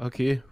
Okay.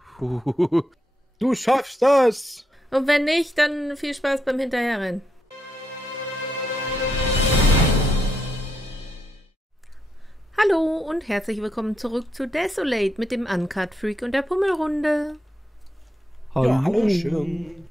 Du schaffst das! Und wenn nicht, dann viel Spaß beim Hinterherrennen. Hallo und herzlich willkommen zurück zu Desolate mit dem Uncut Freak und der Pummelrunde. Ja, hallo, schön.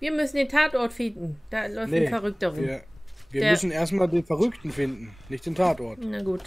Wir müssen den Tatort finden. Da läuft ein Verrückter rum. Wir, wir Der- müssen erstmal den Verrückten finden, nicht den Tatort. Na gut.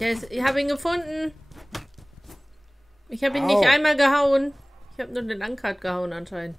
Der ist, ich habe ihn gefunden. Ich habe ihn Au. nicht einmal gehauen. Ich habe nur den Uncut gehauen anscheinend.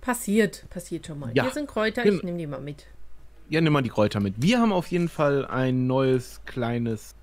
Passiert, passiert schon mal. Ja. Hier sind Kräuter, ich nehme die mal mit. Ja, nimm mal die Kräuter mit. Wir haben auf jeden Fall ein neues kleines,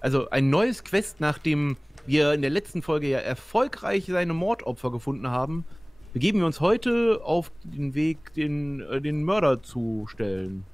also ein neues Quest, nachdem wir in der letzten Folge ja erfolgreich seine Mordopfer gefunden haben, begeben wir uns heute auf den Weg, den, äh, den Mörder zu stellen.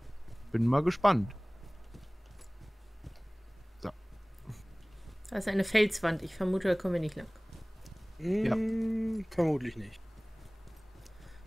Bin mal gespannt. Da ist eine Felswand. Ich vermute, da kommen wir nicht lang. Hm, Vermutlich nicht.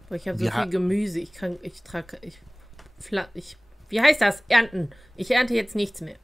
Aber ich habe so Ja. viel Gemüse. Ich kann, ich trage, ich, ich, wie heißt das? Ernten. Ich ernte jetzt nichts mehr.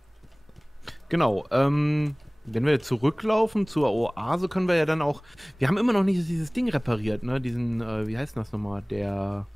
Genau, ähm, wenn wir zurücklaufen zur Oase, können wir ja dann auch. Wir haben immer noch nicht dieses Ding repariert, ne? Diesen, äh, wie heißt denn das nochmal? Der.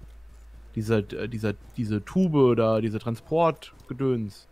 Dieser, äh, dieser, diese Tube da, diese Transportgedöns.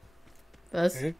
Was? Hä?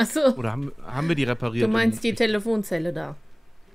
Achso, Oder haben, haben wir die repariert? du meinst die Telefonzelle da.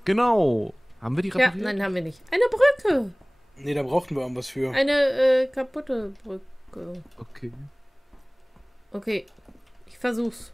Genau. Haben wir die Ja, repariert? nein, haben wir nicht. Eine Brücke. Nee, da brauchten wir irgendwas für. Eine äh, kaputte Brücke. Okay. Okay, ich versuch's.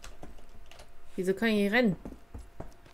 Wieso kann ich nicht rennen?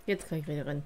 Jetzt kann ich wieder rennen.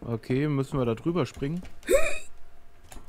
Okay, müssen wir da drüber springen?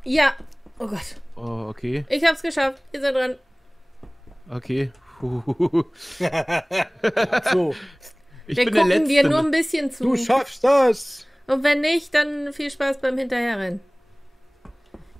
Ja. Oh Gott. Oh, okay. Ich hab's geschafft. Ihr seid dran. Okay. So, Ich Wir bin der gucken Letzte. dir nur ein bisschen zu. du schaffst das! Und wenn nicht, dann viel Spaß beim Hinterherrennen.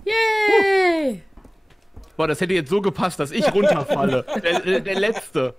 Yay! Boah, das hätte jetzt so gepasst, dass ich runterfalle. der, der, der Letzte.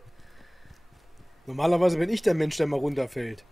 Normalerweise bin ich der Mensch, der mal runterfällt.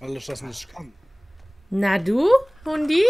Weil ich das nicht kann. Na du, Hundi?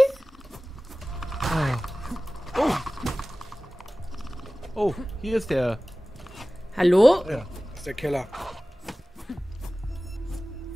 Oh, hier ist der. Hallo? Ja, das ist der Keller.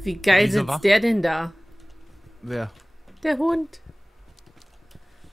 Wie geil sitzt der denn da? Wer? Der Hund.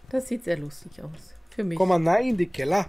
Das sieht sehr lustig aus. Für mich. Komm mal rein in die Keller.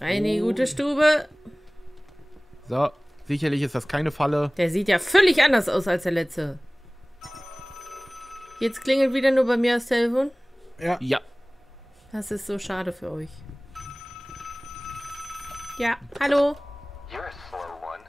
Reine gute Stube. So, sicherlich ist das keine Falle. Der sieht ja völlig anders aus als der letzte. Jetzt klingelt wieder nur bei mir das Telefon. Ja, Ja. Das ist so schade für euch. Ja, hallo. You're a slow one.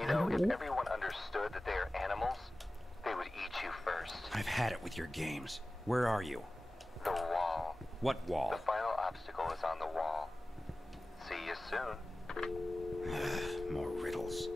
You know, if everyone understood that they are animals, they would eat you first. I've had it with your games. Where are you? The wall. What wall? The final obstacle is on the wall. See you soon. More riddles.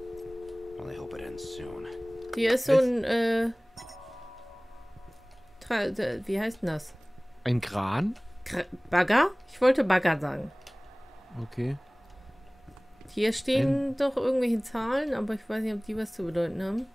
Well, I hope it ends soon. Hier ist so ein, äh, øh, äh, wie heißt denn er- das? Ein Kran? Kra Bagger? Ich wollte Bagger sagen. Okay. Hier stehen doch irgendwelche Zahlen, aber ich weiß nicht, ob die was zu bedeuten haben.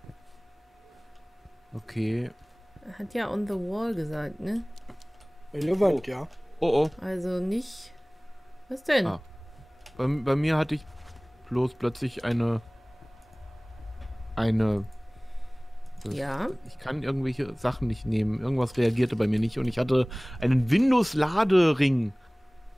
Okay. Er Hat ja on the wall gesagt, ne? relevant, ja. Oh, oh. Also nicht. Was denn? Ah. Bei, bei mir hatte ich bloß plötzlich eine. Eine. das- Ja. Ich kann irgendwelche Sachen nicht nehmen. Irgendwas reagierte bei mir nicht. Und ich hatte einen Windows-Ladering.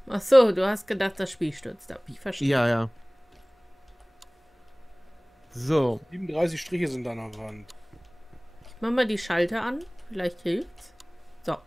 Ach so, du hast gedacht, das Spiel stürzt ab. Ich verstehe. Ja, ja. So. 37 Striche sind an der Wand. Ich mach mal die Schalter an. Vielleicht hilft's. So.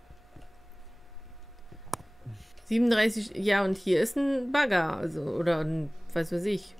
37. Ja, und hier ist ein Bagger. Also, oder ein, was weiß ich.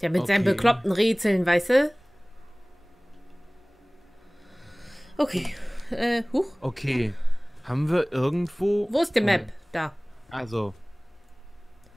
Der mit seinen Okay. bekloppten Rätseln, weißt du? Okay. Äh, huch. Okay. Haben wir irgendwo. Wo ist die Map? Da. Also.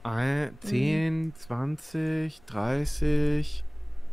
Ein- 10, 20, 30,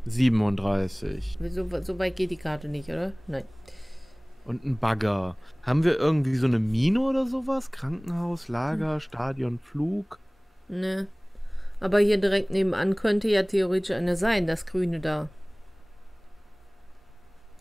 37. So, so weit geht die Karte nicht, oder? Nein. Und ein Bagger. Haben wir irgendwie so eine Mine oder sowas? Krankenhaus. Lager, Stadion, Flug? Ne. Aber hier direkt nebenan könnte ja theoretisch eine sein, das Grüne da.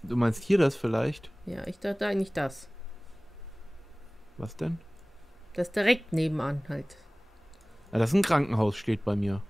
Du meinst hier das vielleicht? Ja, ich dachte eigentlich das. Was denn? Das direkt nebenan halt. Ja, das ist ein Krankenhaus, steht bei mir.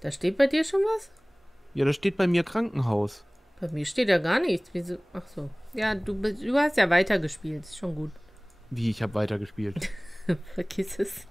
Da steht bei dir schon was? Ja, da steht bei mir Krankenhaus. Bei mir steht ja gar nichts. Wieso? Ach so. Ja, du, bist- du hast ja weitergespielt. Ist schon gut. Wie, ich habe weitergespielt. Vergiss es.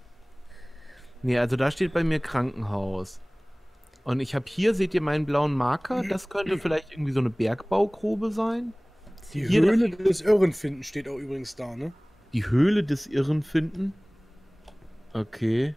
nee, also da steht bei mir Krankenhaus. Und ich habe hier, seht ihr meinen blauen Marker? Das könnte vielleicht irgendwie so eine Bergbaugrube sein. Die Hier- Höhle des Irrenfinden steht auch übrigens da, ne? Die Höhle des Irren finden. Okay.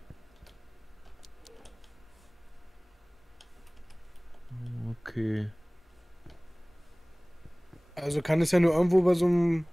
Okay. Also kann es ja nur irgendwo bei so einem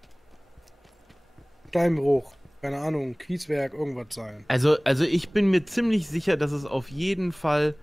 Steinbruch, keine Ahnung, Kieswerk, irgendwas sein. Also, also ich bin mir ziemlich sicher, dass es auf jeden Fall,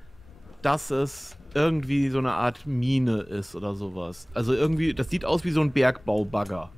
dass es irgendwie so eine Art Mine ist oder sowas. Also irgendwie, das sieht aus wie so ein Bergbaubagger.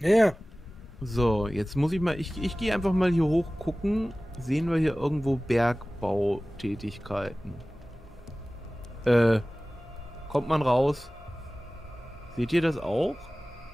Ja, ja. So, jetzt muss ich mal, ich, ich gehe einfach mal hier hoch gucken. Sehen wir hier irgendwo Bergbautätigkeiten? Äh, kommt man raus? Seht ihr das auch?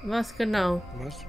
Was genau? Was?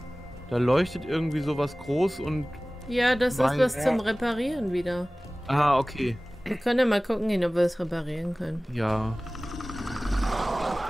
Da leuchtet irgendwie sowas groß und. Ja, das ist was zum Reparieren wieder. Ah, okay. Wir können ja mal gucken gehen, ob wir es reparieren können. Ja.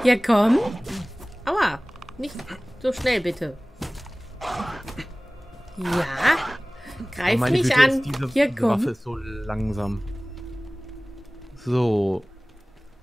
Ja, komm. Aua. Nicht so schnell, bitte. Ja. Greif Oh, mich Güte, an. Diese, Hier, diese Waffe ist so langsam. So.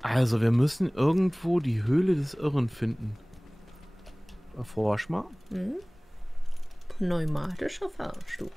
Also, wir müssen irgendwo die Höhle des Irren finden. Erforsch mal. Pneumatischer Fahrstuhl.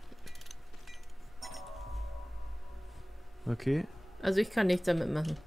Okay. Also ich kann nichts damit machen.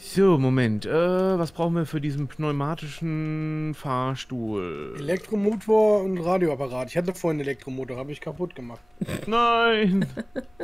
So, Moment. Äh, was brauchen wir für diesen pneumatischen Fahrstuhl? Elektromotor und Radioapparat. Ich hatte vorhin einen Elektromotor, habe ich kaputt gemacht. Nein!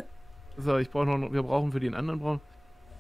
so, ich brauche noch. Wir brauchen für den anderen brauchen.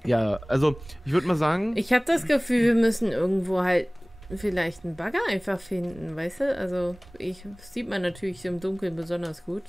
Ja, also, ich würde mal sagen. Ich habe das Gefühl, wir müssen irgendwo halt vielleicht einen Bagger einfach finden, weißt du? Also ich das sieht man natürlich im Dunkeln besonders gut.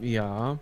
Ja.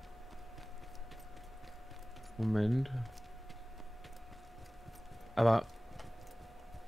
Moment. Aber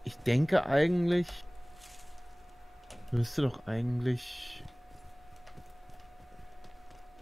ich denke eigentlich müsste doch eigentlich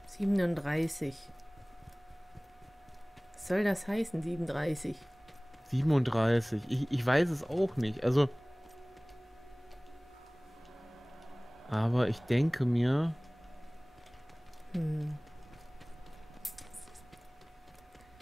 37. Was soll das heißen, 37? 37. Ich, ich weiß es auch nicht. Also aber ich denke mir Hm.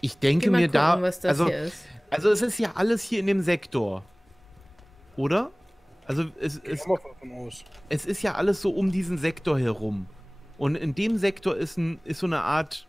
ich denke mir gucken, da was das also hier ist. Also es ist ja alles hier in dem Sektor. Oder? Also es, Ich es komme davon aus. es ist ja alles so um diesen Sektor herum. Und in dem Sektor ist, ein, ist so eine Art.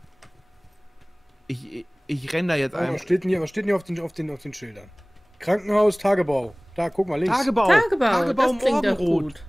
Ich, ich, ich renne da jetzt Oh, ein. was steht denn hier, was steht denn hier auf, den, auf, den, auf den Schildern? Krankenhaus, Tagebau. Da, guck mal links. Tagebau! Tagebau, das klingt doch gut.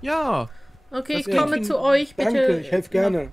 Ja. Okay, ich komme klingt- zu euch, bitte. Danke, ich helfe gerne.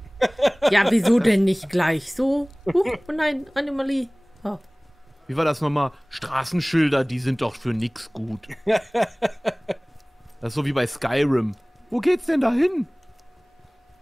Ja, wieso denn nicht gleich so? Huch, oh nein, Annemarie. Oh. Wie war das nochmal? Straßenschilder, die sind doch für nix gut. das ist so wie bei Skyrim. Wo geht's denn da hin?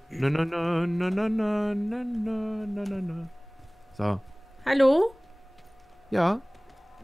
Na, na, na, na, na, na, na, na, na, na, na. So. Hallo? Ja.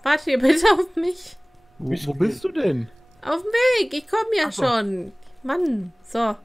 Wart ihr bitte auf mich? Wo, Bist wo du bist du denn? Auf dem Weg, ich komme ja Ach so. schon. Mann, so.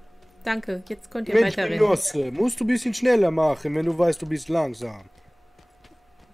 Danke, jetzt könnt ihr Mensch, weiterrennen. Genosse, musst du ein bisschen schneller machen, wenn du weißt, du bist langsam.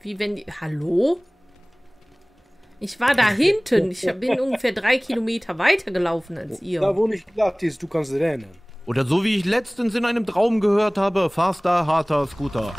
Wie wenn die... Hallo? Ich war da hinten. Ich bin ungefähr drei Kilometer weiter gelaufen als Da, ihr. wo nicht glatt ist, du kannst rennen. Oder so wie ich letztens in einem Traum gehört habe, faster, harter Scooter.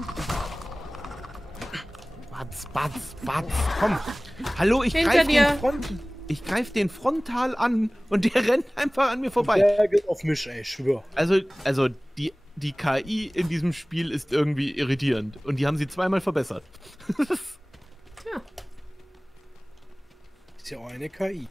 Batz, batz, batz, komm. Hallo, ich greife den, Front, ich greif den frontal an und der rennt einfach an mir vorbei. Der geht auf mich, ey, ich schwör. Also, also die, die KI in diesem Spiel ist irgendwie irritierend. Und die haben sie zweimal verbessert. Ist ja auch eine KI.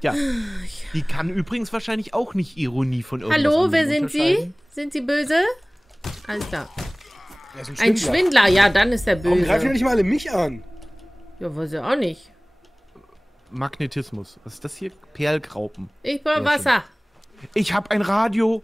Ja. Die kann übrigens wahrscheinlich auch nicht Ironie von irgendwas Hallo, wer sind Sie? Sind Sie böse? Alles klar. Er ist ein Ein Schwindler. Schwindler, ja, dann ist er Warum greifen die böse. nicht mal alle mich an? Ja, weiß ich auch nicht. Magnetismus. Was ist das hier? Perlgraupen. Ich brauche Wasser. Ich habe ein Radio.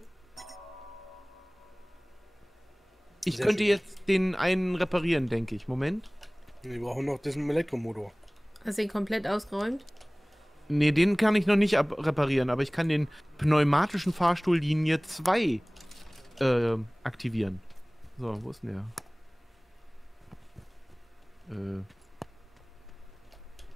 Ich Sehr könnte schön. jetzt den einen reparieren, denke ich. Moment. Wir brauchen noch diesen Elektromotor. Hast du ihn komplett ausgeräumt? Nee, den kann ich noch nicht reparieren, aber ich kann den pneumatischen Fahrstuhl Linie 2 äh, aktivieren. So, wo ist denn der? Äh,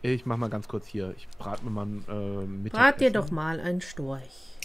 ich mach mal ganz kurz hier. Ich brat mir mal ein äh, Mittagessen. Brat dir doch mal einen Storch.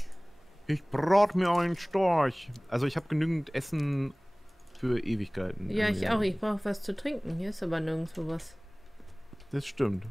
Ich brat mir einen Storch. Also ich habe genügend Essen für Ewigkeiten. Ja, ich auch. Ich brauche was zu trinken. Hier ist aber nirgendwo was. Das stimmt.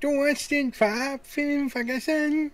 Du hast den Farbfilm vergessen?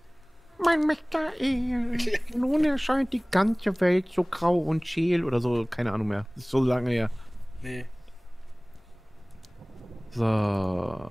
Mein Michael, nun erscheint die ganze Welt so grau und scheel oder so, keine Ahnung mehr. Das ist so lange her. Nee. So.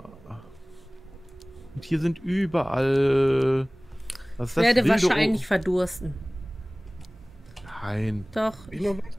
Und hier sind überall. Was ist das? Werde Wilde wahrscheinlich verdursten. O- Nein. Doch, Ich noch was?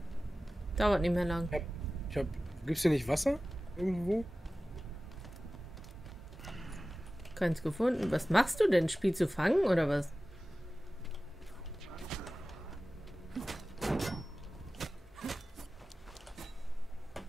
dauert nicht mehr lang. Ich hab. Gibt's hier nicht Wasser? Irgendwo? Keins gefunden. Was machst du denn? Spiel zu fangen oder was?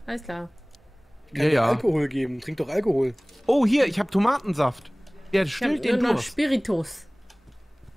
Alles klar. Kann Ja, dir ja. Alkohol geben. Trink doch Alkohol. Oh, hier, ich habe Tomatensaft. Der stillt nur den noch Durst. Spiritus.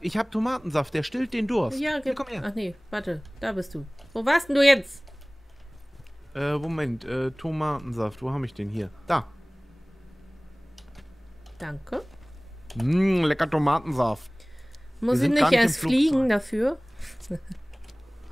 Ich habe Tomatensaft, der stillt den Durst. Ja, Hier, gib. komm her. Ach nee, warte. Da bist du. Wo warst denn du jetzt? Äh, Moment, äh, Tomatensaft, wo habe ich den hier? Da. Danke. Mmm, lecker Tomatensaft. Muss ich nicht erst fliegen dafür?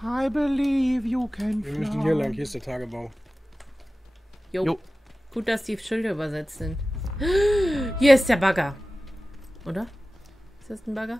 I believe you can Wir müssen hier lang. Hier ist der Tagebau. Jo. Jo. Gut, dass die Schilder übersetzt sind. Hier ist der Bagger. Oder? Ist das ein Bagger?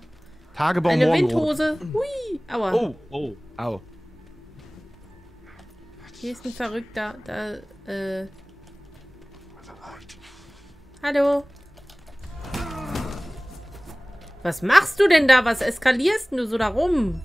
Tagebau Eine Morgenrot. Windhose. Hui. Aua. Oh, oh, au. Hier ist ein Verrückter. Da, äh. Hallo. Was machst du denn da? Was eskalierst denn du so da rum?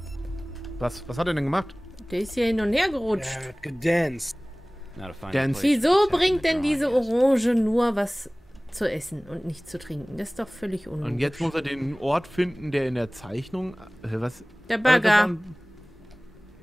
Was, was hat er denn gemacht? Der ist hier hin und her gerutscht. Er hat gedanced. Dance. Wieso bringt denn diese. Orange nur was zu essen und nicht zu trinken? Das ist doch völlig unlogisch. Und jetzt muss er den Ort finden, der in der Zeichnung. Äh, was? Der Bagger.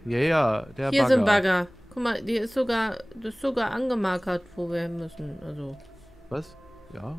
Ja, ja, der Hier Bagger. ist ein Bagger. Guck mal, die ist sogar, das ist sogar angemarkert, wo wir hin müssen. Also, Was? Ja?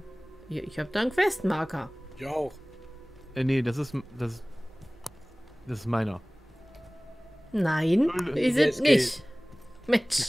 hier, ich habe da einen Questmarker. Ja auch. Äh, nee, das ist. Das ist, das ist meiner. Nein, wir Der sind nicht. Mensch.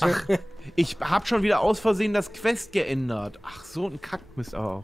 Ich hab schon wieder aus Versehen das Quest geändert. Ach, so ein Kackmist auch.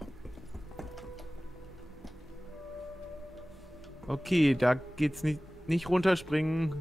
Okay, da geht's nicht, nicht runterspringen.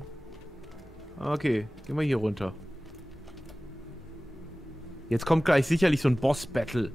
Okay, gehen wir hier runter. Jetzt kommt gleich sicherlich so ein Boss-Battle.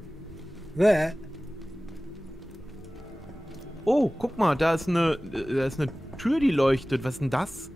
Oh, guck mal, da ist eine, da ist eine Tür, die leuchtet. Was ist denn das?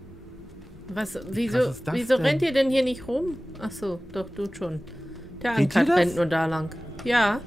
Was, wieso, das wieso denn? rennt ihr denn hier nicht rum? Ach so, doch, du schon. Der Ankert rennt nur da lang. Ja.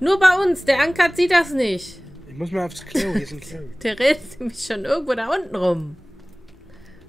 Nur bei uns, der Ankert sieht das nicht. Ich muss mal aufs Klo. Hier ist ein Klo. Der rennt nämlich schon irgendwo da unten rum.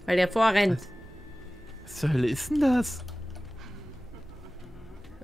Weil der vorrennt. Was zur Hölle ist denn das?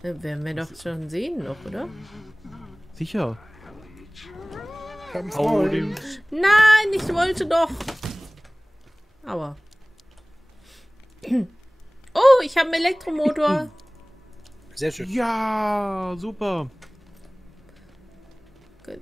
Äh, werden wir doch schon sehen noch, oder? Sicher. Oh, Freund. Nein, ich wollte doch. Aua. Oh, ich habe einen Elektromotor. Sehr schön. ja, super.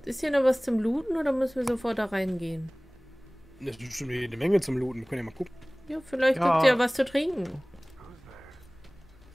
Ist hier noch was zum Looten oder müssen wir sofort da reingehen? Das ist bestimmt eine Menge zum Looten. Wir können ja mal gucken. Ja, vielleicht Ja. gibt's ja was zu trinken.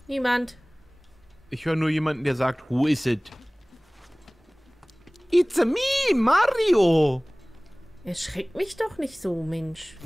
Niemand. Ich höre nur jemanden, der sagt, who is it? It's a me, Mario. Erschreckt mich doch nicht so, Mensch.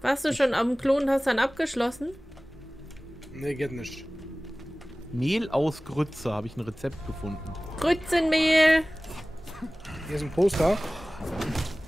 Warst du schon am Klo und hast dann abgeschlossen? Nee, geht nicht. Mehl aus Grütze, habe ich ein Rezept gefunden. Grützenmehl. Hier ist ein Poster.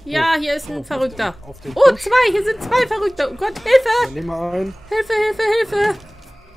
Ja, hier ist ein Verrückter. Auf den Oh, Busch. zwei. Hier sind zwei Verrückte. Oh Gott, Hilfe. Dann nehmen wir ein. Hilfe, Hilfe, Hilfe.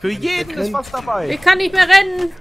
Für jeden ist was dabei. Ich kann nicht mehr rennen.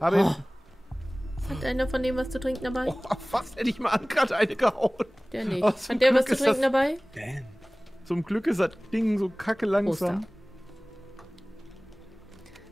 Habe ich. Hat einer von dem was zu trinken dabei? Oh, fast hätte ich mal an gerade eine gehauen. Der nicht. Oh, Hat der was Glück zu ist das- trinken dabei? Damn. Zum Glück ist das Ding so kacke langsam. Poster.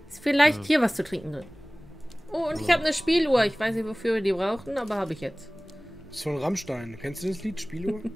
Ist vielleicht hier was zu trinken drin. Oh, und ich habe eine Spieluhr. Ich weiß nicht, wofür wir die brauchen, aber habe ich jetzt. Das ist von Rammstein. Kennst du das Lied? Spieluhr?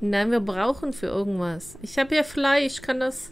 Nein, wir brauchen für irgendwas. Ich habe hier Fleisch. Kann das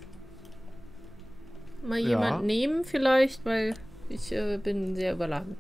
mal Ja. jemand nehmen vielleicht? Weil ich äh, bin sehr überladen.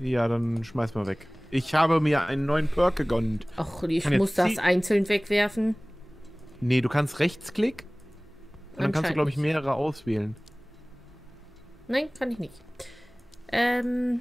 Ja, dann schmeiß mal weg. Ich habe mir einen neuen Perk gegönnt. Ach, ich Kann muss das einzeln wegwerfen. Nee, du kannst Rechtsklick und dann kannst du, glaube ich, mehrere auswählen. Nein, kann ich nicht. Ähm,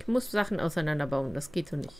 ich muss Sachen auseinanderbauen. Das geht so nicht.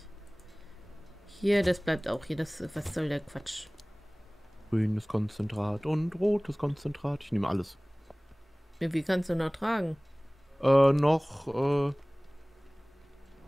Hier, das bleibt auch hier. Das, was soll der Quatsch? Grünes Konzentrat und rotes Konzentrat. Ich nehme alles. Wie kannst du noch tragen? Äh, noch, äh,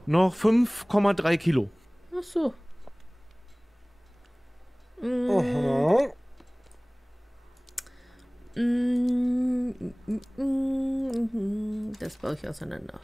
noch 5,3 Kilo. Ach so. Mm, Aha. mm, mm, mm, Das baue ich auseinander.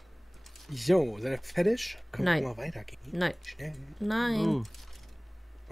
Jo, seid ihr fertig? Können Nein. wir mal weitergehen? Nein. Schnell. Nein. Oh,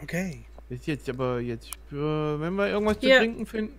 Okay. ist jetzt aber jetzt, äh, wenn wir irgendwas Hier. zu trinken finden.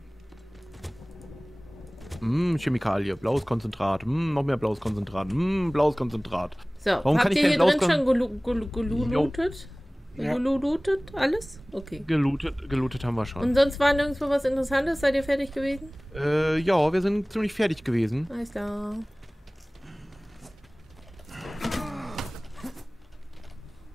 Mm, Chemikalie, blaues Konzentrat. Mm, noch mehr blaues Konzentrat. Mm, blaues Konzentrat. So, Warum kann habt ich ihr hier drin Blauskon- schon gelu gelu gelootet? Ja. Gelootet? Alles? Okay. Gelootet, gelootet haben wir schon. Und sonst war nirgendwo was Interessantes? Seid ihr fertig gewesen? Äh, ja, wir sind ziemlich fertig gewesen. Alles klar.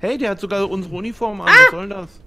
Hey, der hat sogar unsere Uniform Ah! an. Was soll denn das?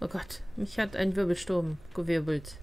Oh Gott, mich hat ein Wirbelsturm gewirbelt.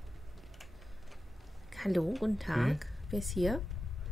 Hallo, guten Tag. Okay. Wer ist hier?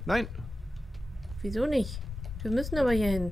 Nein. Wieso nicht? Wir müssen aber hier hin.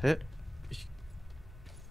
Hä?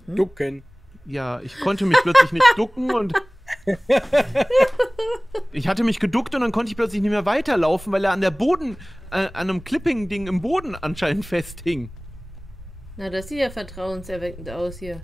Ducken. Ja, ich konnte mich plötzlich nicht ducken und. Ich hatte mich geduckt und dann konnte ich plötzlich nicht mehr weiterlaufen, weil er an der Boden, äh, an einem Clipping-Ding im Boden anscheinend festhing. Na, das sieht ja vertrauenserweckend aus hier.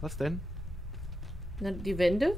Was denn? Na, die Wände?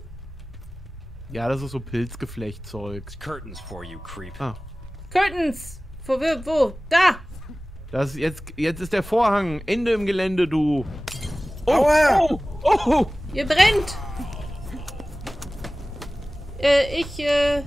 Ja, das ist so Pilzgeflechtzeug. Curtains for you, creep. Ah, Curtains! Wo, wo, wo? Da! das ist jetzt, jetzt ist der Vorhang. Ende im Gelände, du. Oh, Aua! oh, oh. Ihr brennt! Äh, ich, äh...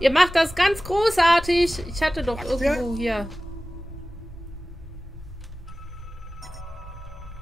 Ihr macht das ganz großartig. Ich hatte doch irgendwo hier...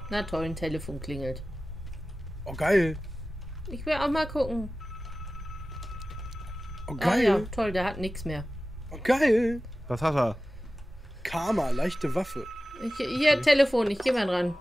Na toll, ein Telefon klingelt. Oh, geil. Ich will auch mal gucken. Oh, Ah ja, geil. toll, der hat nichts mehr. Oh, geil. Was hat er? Karma, leichte Waffe. Ich, hier, Telefon, ich geh mal dran.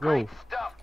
Jo. Great stuff,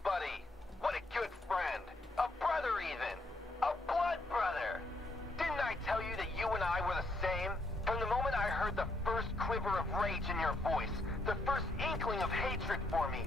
your voice, the first inkling of hatred for me,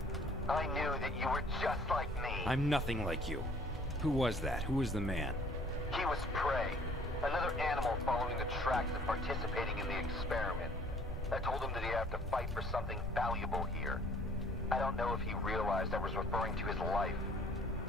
I knew that you were just like me. I'm nothing like you. Who was that? Who was the man? He was prey. Another animal following the tracks and participating in the experiment. I told him that he'd have to fight for something valuable here. I don't know if he realized I was referring to his life.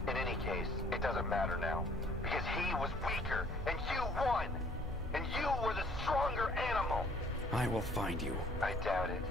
In any case, it doesn't matter now. Because he was weaker, and you won! And you were the stronger animal! I will find you. I doubt it.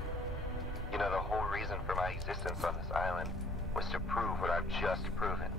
You know, the whole reason for my existence on this island was to prove what I've just proven.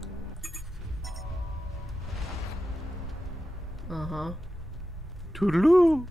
Aha. Tudelu.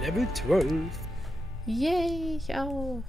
Level 12. Yay, ich auch.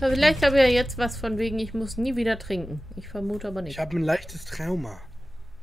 Aber vielleicht habe ich ja jetzt was von wegen, ich muss nie wieder trinken. Ich vermute aber Ich nicht. habe ein leichtes Trauma.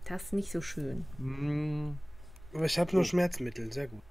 Das ist nicht so schön. Mm, Aber ich habe nur Schmerzmittel. Sehr gut.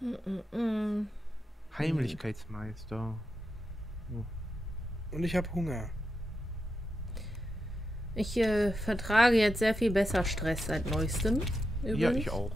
Mm, Heimlichkeitsmeister. Und ich habe Hunger. Ich äh, vertrage jetzt sehr viel besser Stress seit neuestem. Übrigens. Ja, ich auch.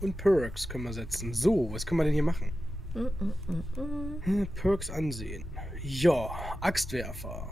Und Perks können wir setzen. So, was können wir denn hier machen? Hm, Perks ansehen. Ja, Axtwerfer.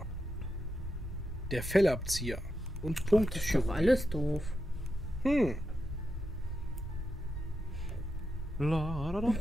Der Fellabzieher. Und Punkte Ist doch alles doof. Hm. La, da, da.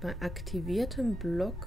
Bei aktiviertem Block.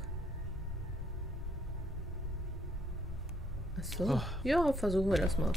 Achso. Ja, versuchen wir das mal.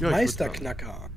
Ja, Meisterknacker.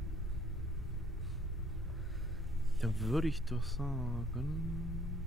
Da würde ich doch sagen.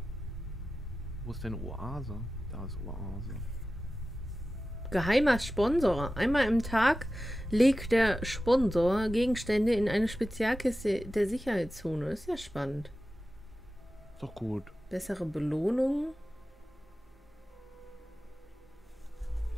Wo ist denn Oase? Da ist Oase. Geheimer Sponsor. Einmal im Tag legt der Sponsor Gegenstände in eine Spezialkiste der Sicherheitszone. Ist ja spannend. Ist doch gut. Bessere Belohnung.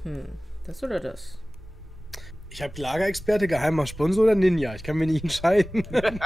Hm, das oder das? Ich Ich habe Lagerexperte, geheimer Sponsor oder Ninja. Ich kann mir nicht entscheiden.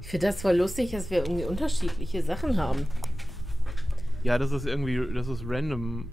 Ich finde das voll lustig, dass wir irgendwie unterschiedliche Sachen haben. Ja, das ist irgendwie, das ist random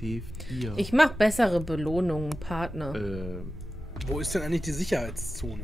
T4. Ich mache bessere Belohnungen, Partner. äh, Wo ist denn eigentlich die Sicherheitszone?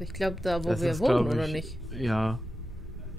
Ich glaube, da, wo das wir ist, wohnen, glaub oder ich, nicht? Ja.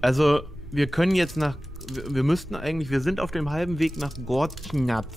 Also, wir können jetzt nach, wir, wir müssten eigentlich, wir sind auf dem halben Weg nach Gortnat.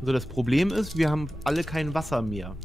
Also das Problem ist, wir haben alle kein Wasser mehr.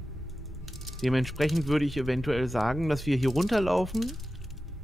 Dementsprechend würde ich eventuell sagen, dass wir hier runterlaufen,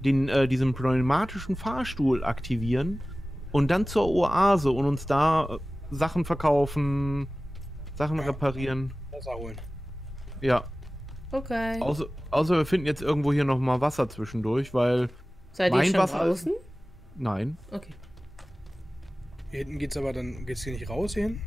den, äh, diesen pneumatischen Fahrstuhl aktivieren und dann zur Oase und uns da äh, Sachen verkaufen, Sachen Ja. reparieren. Wasser holen. Ja. Okay. Außer, außer wir finden jetzt irgendwo hier nochmal Wasser zwischendurch, weil. Seid ihr mein schon Wasser ist- draußen? Nein. Okay. Hier hinten geht's aber dann, geht's hier nicht raus hier hin?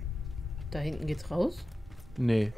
Da hinten geht's raus. Nee.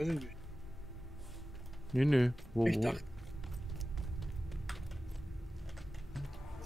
Nee, nee. Wo, Ich wo? dachte,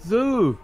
So.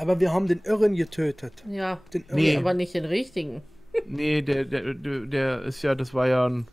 Aber wir haben den Irren getötet. Ja. Den Irren. Nee. Aber nicht den richtigen. Nee, der, der, der, ist ja, das war ja ein.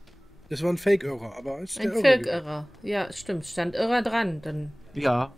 Das war ein Fake-Irrer, aber ist Ein. Völkirrer. Ja, stimmt. Stand Irrer dran. Dann Ja.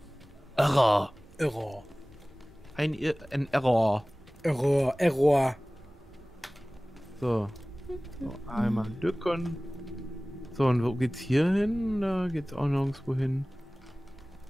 Error. Irrer. Ein, Ir- ein Error. Error. Error. So. so. Einmal dücken. So, und wo geht's hier hin? Da geht's auch nirgendwo hin.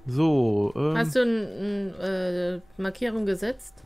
So, ähm, hast du eine äh, Markierung gesetzt?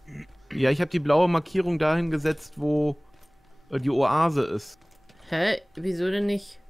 ja, ich habe die blaue Markierung dahin gesetzt, wo äh, die Oase ist. Hä? Wieso denn nicht?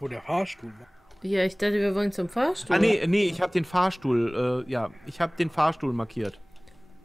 Wo der Fahrstuhl war. Ja, ich dachte, wir wollen zum Fahrstuhl. Ah, nee, nee, ich habe den Fahrstuhl, äh, ja, ich habe den Fahrstuhl markiert,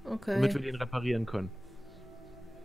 Okay. damit wir den reparieren können.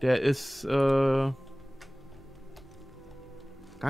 Der ist, äh, gar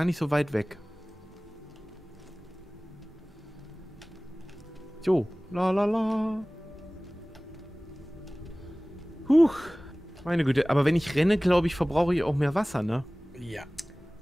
nicht so weit weg. Jo, la la la. Huch, meine Güte, aber wenn ich renne, glaube ich, verbrauche ich auch mehr Wasser, ne? Ja.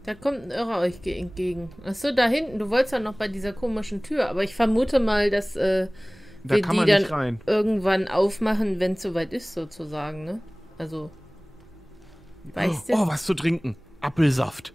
Da kommt ein Irrer euch ge- entgegen. Achso, da hinten. Du wolltest ja noch bei dieser komischen Tür. Aber ich vermute mal, dass äh, Da wir kann die man dann nicht rein. irgendwann aufmachen, wenn es soweit ist, sozusagen, ne? Also. Weißt du? Oh, was zu trinken. Apfelsaft.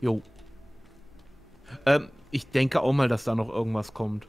Jo. Ähm, ich denke auch mal, dass da noch irgendwas kommt.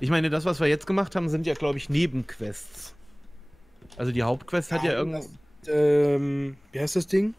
Ich meine, das, was wir jetzt gemacht haben, sind ja, glaube ich, Nebenquests. Also die Hauptquest hat ja irgendwas. Ähm, wie heißt das Ding?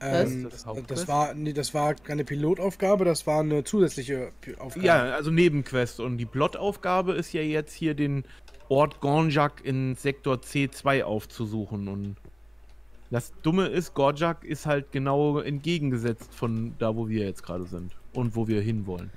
Was? Ähm, Das das, war, nee, das war keine Pilotaufgabe, das war eine zusätzliche Aufgabe. Ja, also Nebenquest. Und die Plot-Aufgabe ist ja jetzt hier den Ort Gorjak in Sektor C2 aufzusuchen. Und das Dumme ist, Gorjak ist halt genau entgegengesetzt von da, wo wir jetzt gerade sind. Und wo wir hinwollen.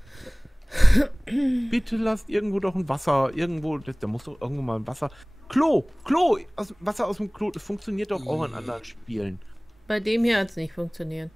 Bitte lasst irgendwo doch ein Wasser. Irgendwo, da muss doch irgendwo mal ein Wasser. Klo! Klo! Aus, Wasser aus dem Klo. Das funktioniert doch auch in anderen Spielen. Bei dem hier hat es nicht funktioniert.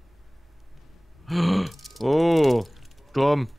Oh, Sturm.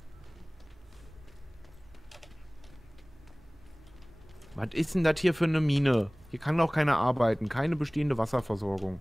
Was ist denn das hier für eine Mine? Hier kann doch keiner arbeiten. Keine bestehende Wasserversorgung.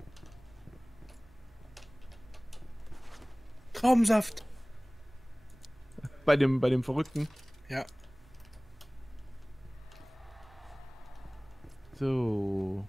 Traubensaft. Bei dem, bei dem Verrückten. Ja. So.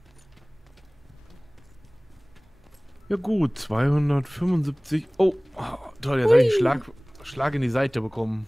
Ja gut, 275. Oh, oh toll, jetzt habe ich einen Schlag, Schlag in die Seite bekommen.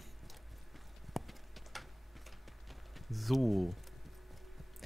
So.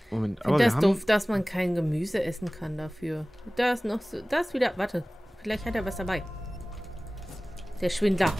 Moment, aber das doof, dass man kein Gemüse essen kann dafür. Da ist noch so. Da ist wieder. Warte. Vielleicht hat er was dabei. Der Schwindler.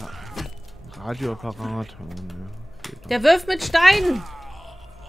Radioapparat. Ne. Der wirft mit Steinen.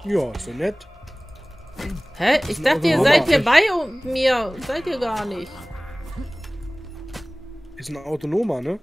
Ja, ist so nett. Hä? Ich dachte, ihr seid hier bei mir. Seid ihr gar nicht. Ist ein Autonomer, ne?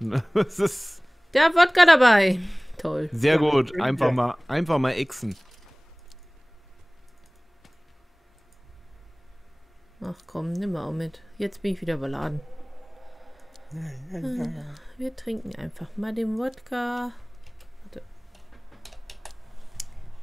Das ist Der hat Wodka dabei. Toll. sehr gut. Einfach mal, einfach mal exen. Ach komm, nimm mal auch mit. Jetzt bin ich wieder überladen. Ah, Wir trinken einfach mal den Wodka. Warte.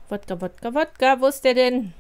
Wodka, Wodka, Wodka. Wo ist der denn?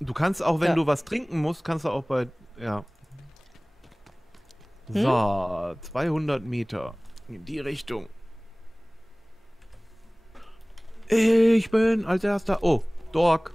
Du kannst auch, wenn Ja. du was trinken musst, kannst du auch bei. Ja. So, 200 Meter in die Richtung. Ich bin als erster. Oh, Dork.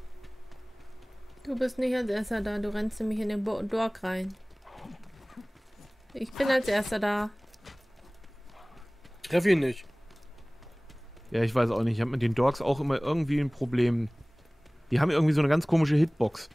Du bist nicht als erster da. Du rennst nämlich in den Dork rein. Ich bin als erster da. Ich treffe ihn nicht. Ja, ich weiß auch nicht. Ich habe mit den Dogs auch immer irgendwie ein Problem. Die haben irgendwie so eine ganz komische Hitbox.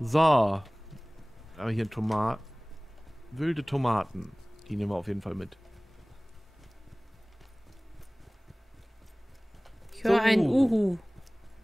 So. Aber hier Tomat. Wilde Tomaten. Die nehmen wir auf jeden Fall mit. Ich höre So. ein Uhu.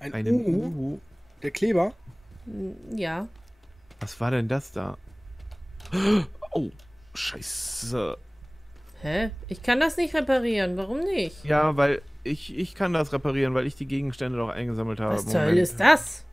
Ein Einen Uhu. Uhu. Der Kleber. Ja. Was war denn das da? Oh, scheiße. Hä? Ich kann das nicht reparieren. Warum nicht? Ja, weil ich, ich kann das reparieren, weil ich die Gegenstände doch eingesammelt habe. Was zur Hölle ist das?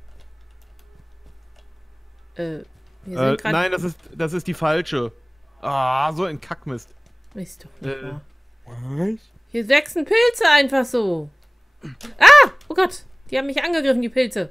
Äh, wir Äh, sind gerade. nein, das ist, das ist die falsche. Ah, so ein Kackmist. Ist doch nicht Äh. wahr. Was? Hier wachsen Pilze einfach so. Ah! Oh Gott! Die haben mich angegriffen, die Pilze.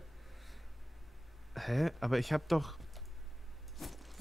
Hä? Aber ich habe doch...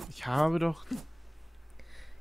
Ich habe doch...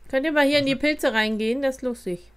Könnt ihr mal hier in die Pilze reingehen? Das ist lustig.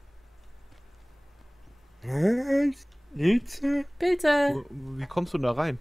Was? Pilze? Pilze! Wo- Wie kommst du denn da rein?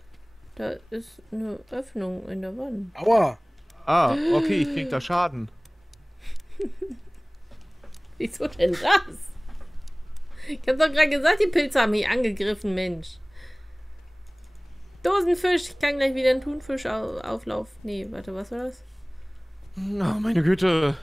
Da ist eine Öffnung in der Wand. Aua. Ah, okay, ich krieg da Schaden. Wieso denn das? Ich hab doch gerade gesagt, die Pilze haben mich angegriffen, Mensch. Dosenfisch. Ich kann gleich wieder einen Thunfisch au auflauf. Nee, warte, was war das? Oh, meine Güte.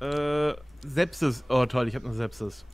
Äh, Sepsis. Oh, toll, ich habe eine Sepsis.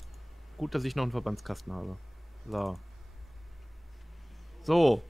Gut, dass ich noch einen Verbandskasten habe. So. So.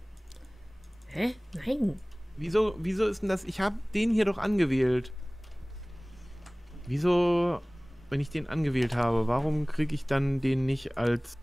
Hä? Nein. Wieso, wieso ist denn das? Ich habe den hier doch angewählt. Wieso, wenn ich den angewählt habe, warum kriege ich dann den nicht als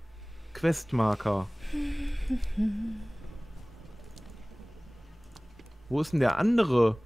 Questmarker? Wo ist denn der andere?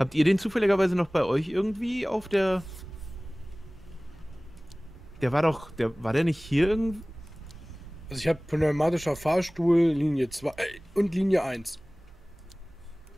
Habt ihr den zufälligerweise noch bei euch irgendwie auf der... Der war doch, der war der nicht hier irgendwie? Also ich habe pneumatischer Fahrstuhl, Linie 2 äh, und Linie 1.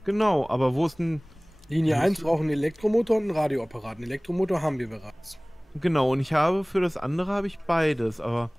Genau, aber wo ist denn... Linie Ja, 1 das- braucht einen Elektromotor und einen Radioapparat. Einen Elektromotor haben wir bereits. Genau, und ich habe für das andere habe ich beides, aber...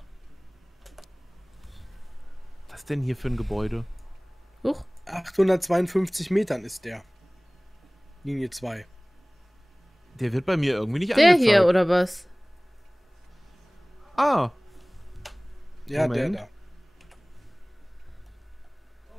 Was denn hier für ein Gebäude? Huch. 852 Metern ist der. Linie 2. Der wird bei mir irgendwie nicht Der angezeigt. hier, oder was? Ah, Ja, Moment. der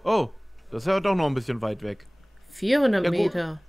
da. oh, das ist ja doch noch ein bisschen weit weg. 400 Ja. Meter.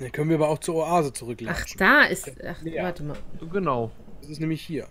Dann können wir aber auch zur Oase Ach, zurücklatschen. da ist. Ach, Ja. warte mal. Genau. Das ist nämlich hier.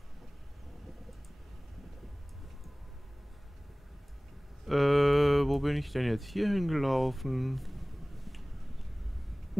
Äh, wo bin ich denn jetzt hier hingelaufen?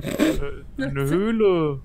Äh, eine Höhle.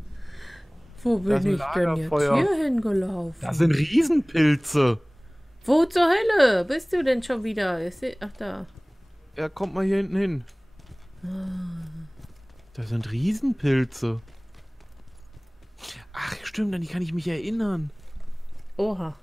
Wo bin ich denn jetzt hier hingelaufen? Das sind Riesenpilze. Wo zur Hölle bist du denn schon wieder? Ich seh, ach, da. Ja, kommt mal hier hinten hin. Das sind Riesenpilze. Ach, stimmt, an die kann ich mich erinnern. Oha.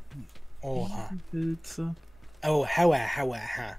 Oha. Pilze, Oh, haua, haua, ha.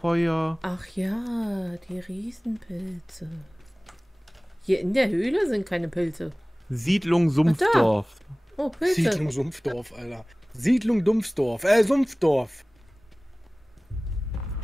Feuer. Ach ja, die Riesenpilze. Hier in der Höhle sind keine Pilze. Siedlung Sumpfdorf. Oh, Pilze. Siedlung Sumpfdorf, Alter. Siedlung Dumpfdorf. Äh, Sumpfdorf.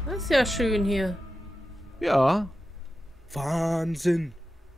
Das ist ja schön hier. Ja, Wahnsinn.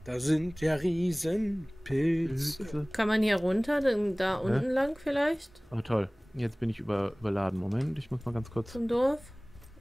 Da sind ja Riesenpilze. Pilze. Kann man hier runter, denn da unten lang vielleicht? Oh, toll. Jetzt bin ich über, überladen. Moment, ich muss mal ganz kurz. Zum Dorf?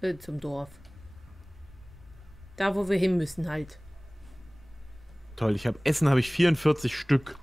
Äh, zum Dorf. Da, wo wir hin müssen halt. Toll, ich habe Essen habe ich 44 Stück.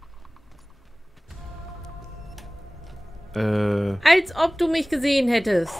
Äh, Als ob du mich gesehen hättest.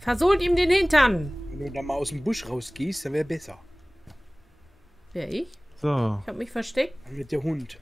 Versohlt ihm den Hintern. Wenn du da mal aus dem Busch rausgehst, dann wäre besser. Wer ich? so. Ich habe mich versteckt. Mit der Hund.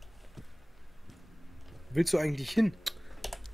Willst du eigentlich hin?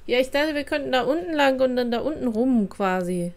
Ja, ich dachte, wir könnten da unten lang und dann da unten rum quasi.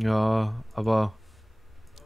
Ja, aber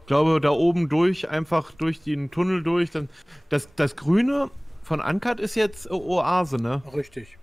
ich glaube, da oben durch, einfach durch den Tunnel durch, dann. Das, das Grüne von Ankert ist jetzt Oase, ne? Richtig.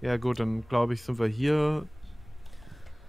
Ja, gut, dann glaube ich, sind wir hier.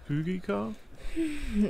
Zügiger.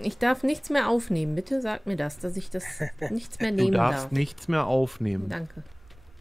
Ich darf nichts mehr aufnehmen. Bitte sag mir das, dass ich das nichts mehr Du nehmen darfst darf. nichts mehr aufnehmen. Danke.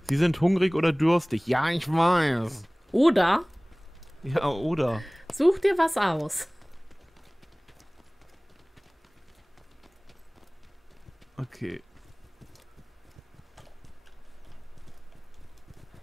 Sie sind hungrig oder durstig. Ja, ich weiß. Oder Ja, oder? Such dir was aus. Okay.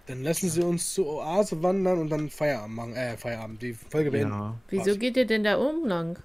Dann lassen sie uns zur Oase wandern und dann Feierabend machen. Äh, Feierabend. Die Folge beenden. Ja. Wieso geht ihr denn da um lang?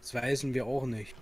Das weisen wir auch nicht.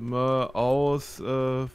Äh, aus, äh,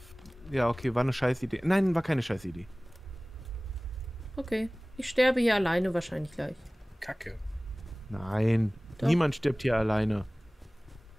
ja, okay, war eine scheiß Idee. Nein, war keine scheiß Idee. Okay. Ich sterbe hier alleine wahrscheinlich gleich. Kacke. Nein, Doch. niemand stirbt hier alleine.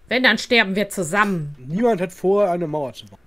Wenn, dann sterben wir zusammen. Niemand hat vor, eine Mauer zu bauen.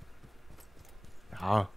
Ja,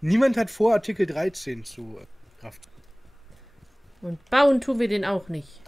Niemand hat vor, Artikel 13 zu äh, Kraft. Und bauen tun wir den auch nicht.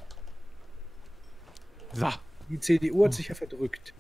so. Die CDU hat sich ja verdrückt.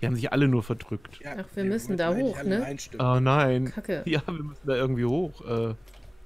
Die haben sich alle nur verdrückt. Ja, Ach, wir müssen da hoch, ne? Oh nein. Kacke. Ja, wir müssen da irgendwie hoch. Äh,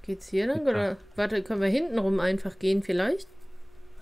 Geht's hier lang oder? Warte, können wir hinten rum einfach gehen vielleicht?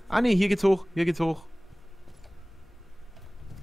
ah nee, hier geht's hoch, hier geht's hoch.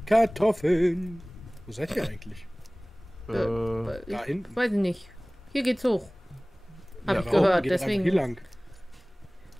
Kartoffeln. Wo seid ihr eigentlich? Äh, Äh, Da ich hinten. weiß nicht. Hier geht's hoch. Hab Ja, ich warum? gehört, Geht doch deswegen. Hier lang.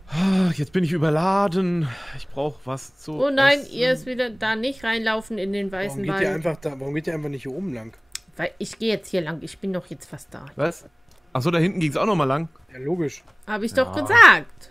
ah, jetzt bin ich überladen. Ich brauche was zu. Oh nein, essen. ihr ist wieder da nicht reinlaufen in den Warum weißen geht ihr Wald. einfach da? Warum geht ihr einfach nicht hier oben lang? Weil ich gehe jetzt hier lang. Ich bin doch jetzt fast da. Was? Achso, da hinten ging's auch noch mal lang. Ja, logisch. Habe ich doch Ja. gesagt.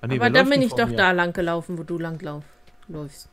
Ah, nee, Aber dann bin ich doch mir? da lang gelaufen, wo du lang lauf, läufst.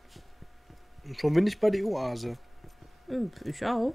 Und schon bin ich bei der Oase. Hm, ich auch.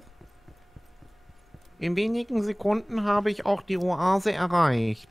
In wenigen Sekunden habe ich auch die Oase erreicht.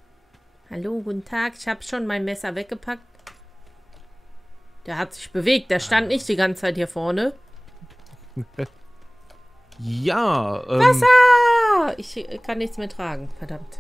Hallo, guten Tag. Ich habe schon mein Messer weggepackt. Der hat sich bewegt. Der stand nicht die ganze Zeit hier vorne. Ja, ähm, Ah, ich kann nichts mehr tragen. Verdammt.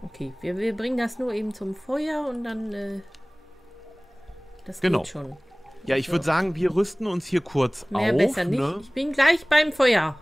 Okay, wir, wir bringen das nur eben zum Feuer und dann. Äh, das Genau. geht schon. Ja, ich würde sagen, wir rüsten uns hier kurz Mehr auf. besser nicht. Ne? Ich bin gleich beim Feuer.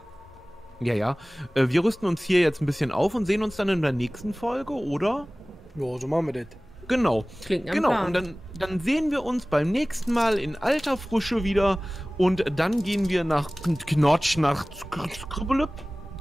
Ja, ja. Äh, wir rüsten uns hier jetzt ein bisschen auf und sehen uns dann in der nächsten Folge, oder? Ja, so machen wir das. Genau. Klingt nach Genau, Plan. und dann, dann sehen wir uns beim nächsten Mal in alter Frische wieder und dann gehen wir nach Knotsch, nach Skribbelüpp.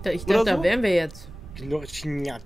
Da- ich dachte, da so? wären wir jetzt. Knotschnjat.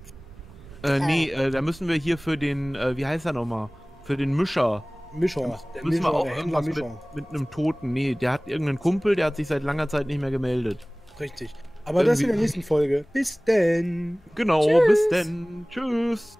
Äh, nee, äh, da müssen wir hier für den, äh, wie heißt er nochmal? Für den Mischer. Mischer. Der müssen wir Mischer, auch Händler mit, mit einem Toten. Nee, der hat irgendeinen Kumpel, der hat sich seit langer Zeit nicht mehr gemeldet. Richtig. Aber das in der Irgendwie- nächsten Folge. Bis denn. Genau, bis denn. Tschüss.